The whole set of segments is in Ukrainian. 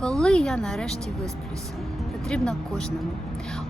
Коли я нарешті висплюся, Потрібна кожному,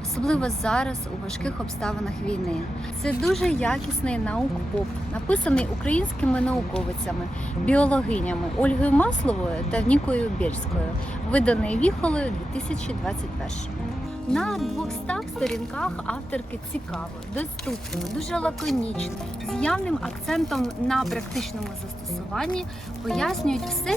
особливо зараз у важких обставинах війни. Це дуже якісний наук-поп, написаний українськими науковицями, біологинями Ольгою Масловою та Нікою Бєльською, виданий віхолою 2021. На 200 сторінках авторки цікаво, доступно, дуже лаконічно, з явним акцентом на практичному застосуванні пояснюють все,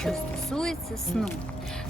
що стосується сну.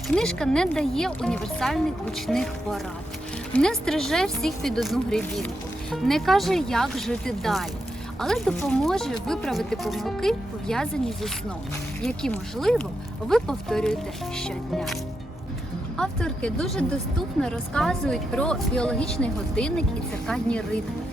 Книжка не дає універсальних гучних порад, не стриже всіх під одну гребінку, не каже, як жити далі, але допоможе виправити помилки, пов'язані зі сном, які, можливо, ви повторюєте щодня. Авторки дуже доступно розказують про біологічний годинник і циркадні ритми,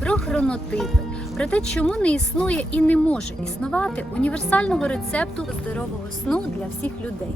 про хронотипи, про те, чому не існує і не може існувати універсального рецепту здорового сну для всіх людей.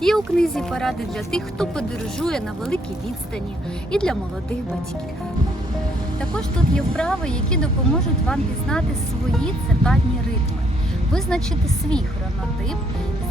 Є у книзі поради для тих, хто подорожує на великій відстані, і для молодих батьків. Також тут є вправи, які допоможуть вам пізнати свої циркадні ритми, визначити свій хронотип,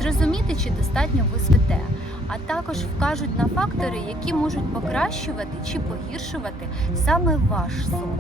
зрозуміти, чи достатньо ви спите, а також вкажуть на фактори, які можуть покращувати чи погіршувати саме ваш сон.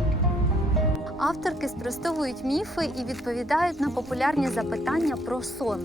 Авторки спростовують міфи і відповідають на популярні запитання про сон.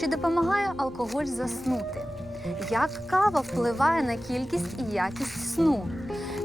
Чи допомагає алкоголь заснути? Як кава впливає на кількість і якість сну?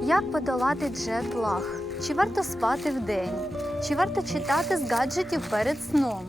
Як подолати джет-лаг? Чи варто спати вдень? Чи варто читати з гаджетів перед сном?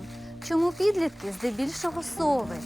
Чому підлітки здебільшого сови?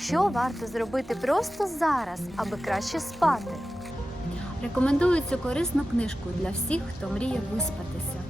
Що варто зробити просто зараз, аби краще спати? Рекомендую цю корисну книжку для всіх, хто мріє виспатися.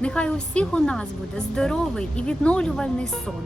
Нехай у всіх у нас буде здоровий і відновлювальний сон,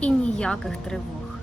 і ніяких тривог.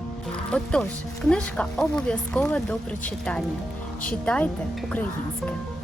Отож, книжка обов'язкова до прочитання. Читайте українське.